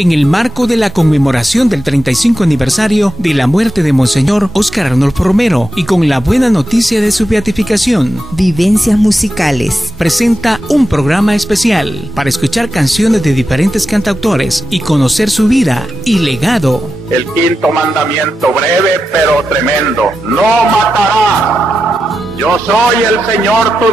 en el marco de la conmemoración del 35 aniversario de la muerte de Monseñor Oscar Arnolfo Romero y con la buena noticia de su beatificación. Vivencias musicales. Presenta un programa especial para escuchar canciones de diferentes cantautores y conocer su vida y legado. El quinto mandamiento breve pero tremendo. No matarás. Yo soy el Señor tu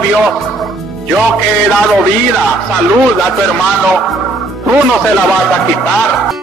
Dios. Yo que he dado vida, salud a tu hermano, tú no se la vas a quitar.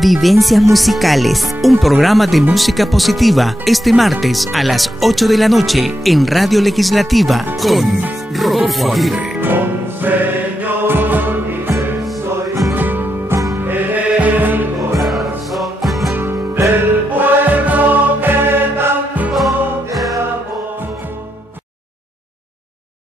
Vivencias musicales. Un programa de música positiva este martes a las 8 de la noche en Radio Legislativa. Con Rodolfo Aguirre.